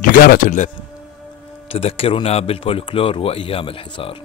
جكارة اللف. تذكرنا بالفولكلور وأيام الحصار.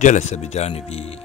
جلس بجانبي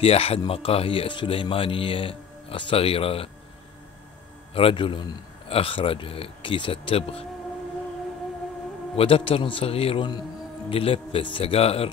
في أحد مقاهي السليمانية الصغيرة رجل أخرج كيس التبغ. ودفتر صغير للف السجائر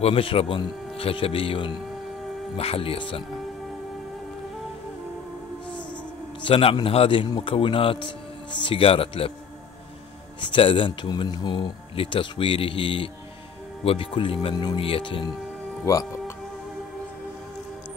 ومشرب خشبي محلي الصنع. صنع من هذه المكونات سيجارة لف استأذنت منه لتصويره وبكل ممنونية وافق.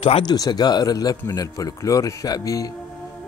تعد سجائر اللف من الفولكلور الشعبي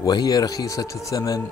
وهي رخيصة الثمن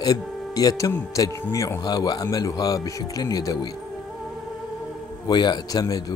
إذ يتم تجميعها وعملها بشكل يدوي. ويعتمد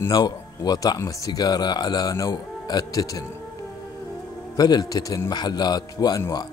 نوع وطعم السيجارة على نوع التتن. فللتتن محلات وأنواع.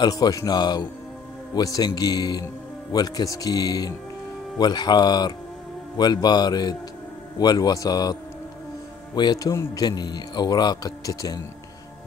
الخوشناو والسنجين والكسكين والحار والبارد والوسط ويتم جني أوراق التتن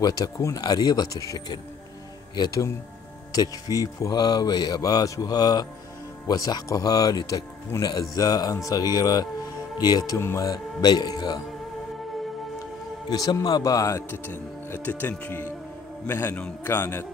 وتكون عريضة الشكل. يتم تجفيفها ويباسها وسحقها لتكون أجزاء صغيرة ليتم بيعها. يسمى باع التتن التتنشي مهن كانت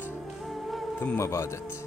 ثم بادت.